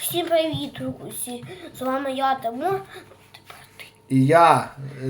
Всім привіт, друзі! З вами я Тимур. І я,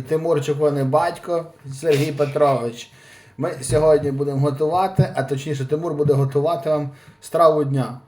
Тимур Чуконий батько Сергій Петрович. Ми сьогодні будемо готувати, а точніше, Тимур буде готувати вам страву дня.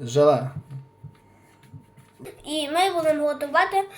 Желе. І ми будемо готувати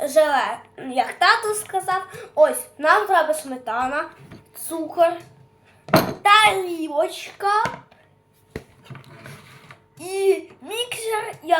желе. Як тато сказав, ось нам треба сметана, цукор, тарілочка і міксер,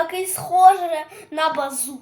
який схожий на базу.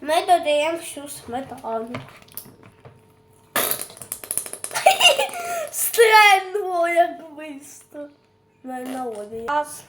Ми додаємо всю сметану. Стрельнуло, як висто. Ми на воді. Раз.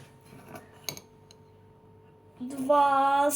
Два.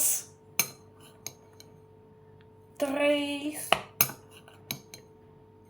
Три.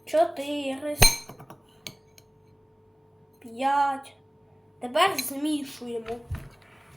Чотири. П'ять. Тепер змішуємо.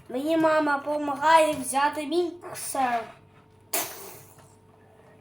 Мені мама допомагає взяти міксер.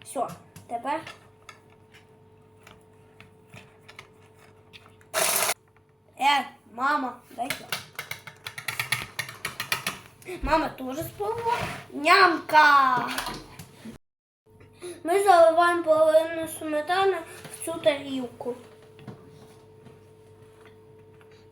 Все, тепер. Е, мама, дай я. Мама теж спробувала. Нямка. Ми заливаємо половину сметани в цю тарілку.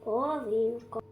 Половинку.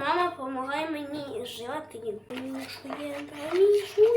Мама допомагає мені жати. Помішуємо, помішуємо.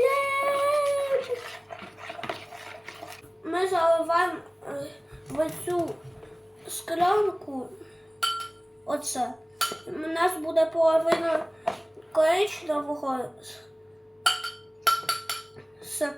Ми заливаємо е, в цю склянку оце. У нас буде половина коричневого з,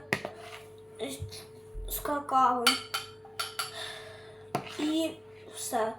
з, какао. І все.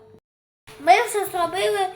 Ми вже зробили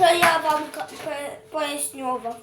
що я вам пояснював.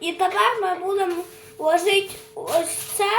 І тепер ми будемо ложити ось це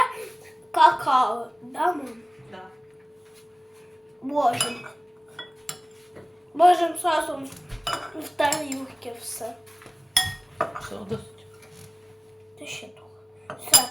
какао. Да, мам? Да. Можем. Можем сразу в тарілки все. Все, досить. Та ще трохи. Все.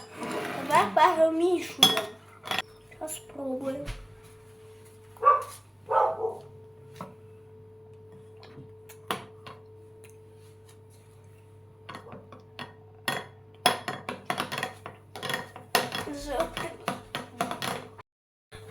Тепер перемішуємо. Зараз спробуємо.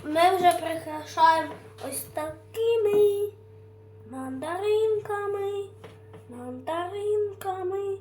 Ми вже прикрашаємо ось такими мандаринками, мандаринками,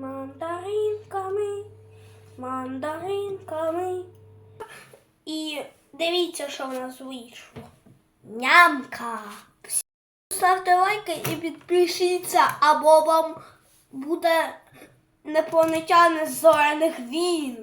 мандаринками, мандаринками. І дивіться, що в нас вийшло. Нямка! Ставте лайки і підпишіться, або вам буде інопланетяни з зоряних війн.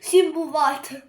Всім бувайте!